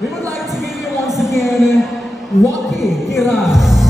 We would like to give you once again, Waki Kira.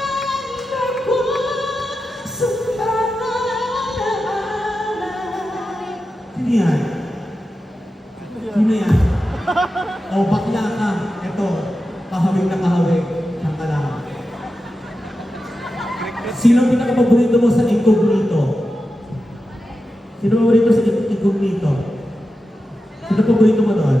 Sino pa ba yung tumunod?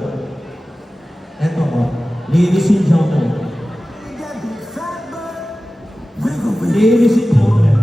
Eto ko. Ladies and gentlemen. Ladies and gentlemen.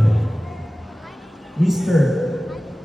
Mr.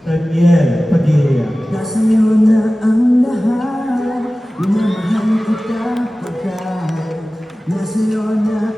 Daniel Padilla. Nasa iyo na ang lahat. Minamahal kita pagkahay. Nasa iyo na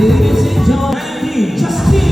Ladies and Justin.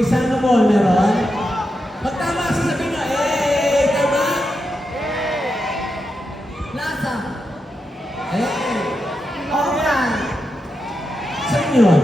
May sana mo, meron? Pag tama, sasabihin nyo, eh, tama? Lasa. Eh. Oo nga. Saan yun?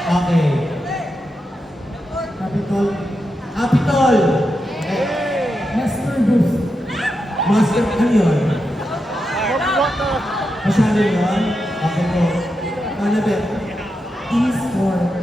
Okay. Capitol. Capitol. Eh. Master Bruce. Master, ano yun? Masyado yun? Okay po. Ano ba? Is for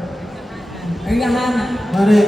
ang lahat. Pare,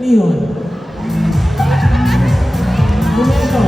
Ano yun? Pumelo.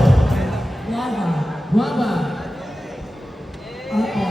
Guava. Guava. Apo.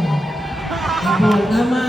Apple. Tama.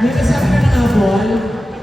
May nasabi ka ng apple.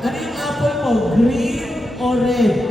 Ano yung apple mo? Green or red?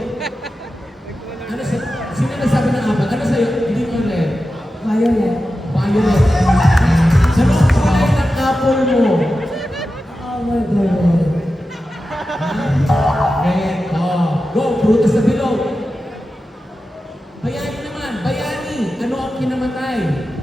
Kinamatay?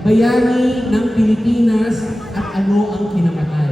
Bayani ng Pilipinas at ano ang kinamatay?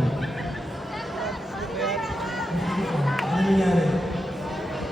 Ano nangyari?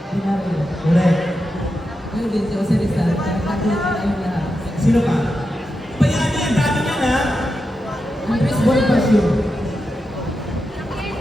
Pinari. Correct. Ano din si Jose Rizal. Kaya tayo lahat. Sino pa? Bayani. Ang dami niyan ha? Andres.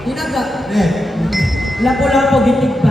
Tinaga. Red. Lapo-lapo gitigpas. Ano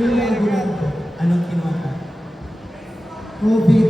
Pamilya Aguinaldo. Anong kinamatay? COVID.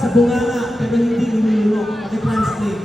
Sa bunganga pero hindi lumulunok. Paki-translate.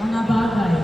Mga bagay.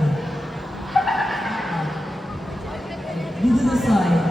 Dito na soil.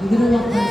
Dito na walk on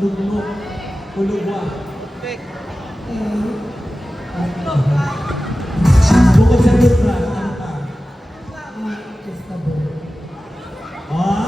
lumulok. Kulugwa. Bukod sa toothbrush, ano pa? Estabon. Ah!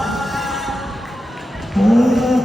Ah!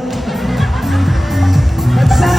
Bansa!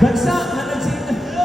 Bansa na nagsimula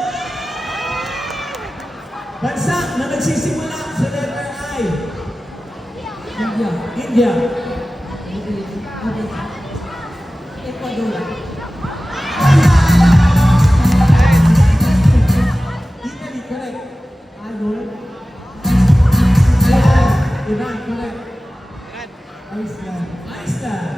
Bansa na nagsisimula sa letter I. India. India.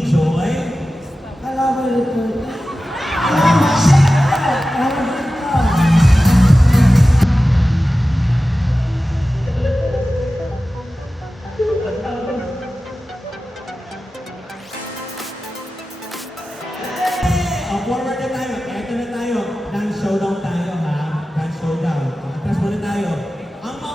We